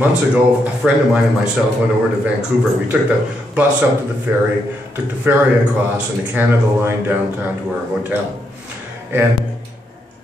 months ago, a friend of mine and myself went over to Vancouver. We took the bus up to the ferry, took the ferry across and the Canada line downtown to our hotel. And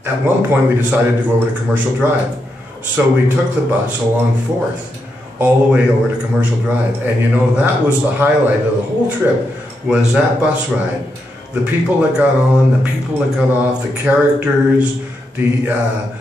at one point, we decided to go over to Commercial Drive. So we took the bus along Fourth, all the way over to Commercial Drive. And you know, that was the highlight of the whole trip, was that bus ride. The people that got on, the people that got off, the characters, the uh,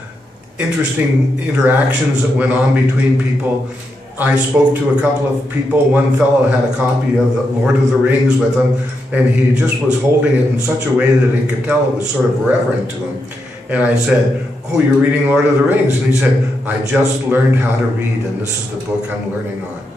interesting interactions that went on between people. I spoke to a couple of people. One fellow had a copy of the Lord of the Rings with him, and he just was holding it in such a way that he could tell it was sort of reverent to him. And I said, Oh, you're reading Lord of the Rings? And he said, I just learned how to read, and this is the book I'm learning on.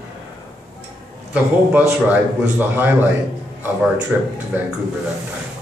The whole bus ride was the highlight of our trip to Vancouver that time.